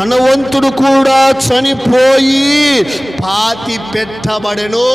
ధనవంతుడు కూడా చనిపోయి పాతి పెట్టబడెను.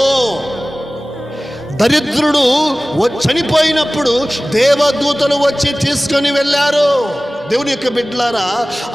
దరిద్రుడు చనిపోయినప్పుడు దేవదూతలు వచ్చి తీసుకొని వెళ్ళారు. దేవుని యొక్క బిడ్డలారా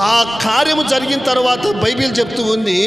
ఆ కార్యము జరిగిన తర్వాత బైబిల్ చెప్తూ ఉంది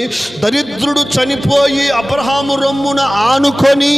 దరిద్రుడు చనిపోయి అబ్రహాము రొమ్మున ఆనుకొని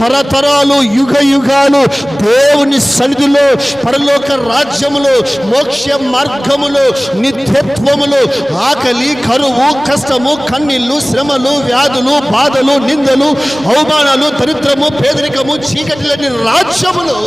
తరతరాలు యుగ యుగాలు దేవుని సన్నిధిలో పరలోక రాజ్యములో మోక్ష మార్గములో నిత్యత్వములో ఆకలి కరువు కష్టము కన్నీళ్ళు శ్రమలు వ్యాధులు బాధలు నిందలు అవమానాలు దరిద్రము పేదరికము చీకటిలని రాజ్యములు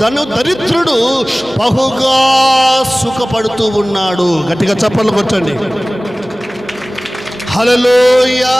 తను దరిద్రుడు బహుగా సుఖపడుతూ ఉన్నాడు. గట్టిగా చప్పట్లు కొట్టండి. హలలోయా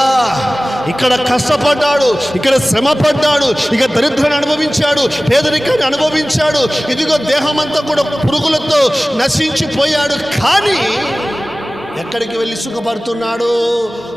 ఇక్కడ కష్టపడ్డాడు ఇక్కడ శ్రమ పడ్డాడు ఇక దరిద్రాన్ని అనుభవించాడు పేదరికాన్ని అనుభవించాడు. ఇదిగో దేహమంతా కూడా పురుగులతో నశించిపోయాడు. కానీ ఎక్కడికి వెళ్ళి సుఖపడుతున్నాడు?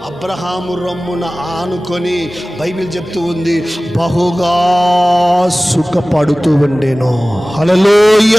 అబ్రహాము రమ్మున ఆనుకొని బైబిల్ చెప్తూ ఉంది బహుగా సుఖపడుతూ ఉండేను. హలలోయ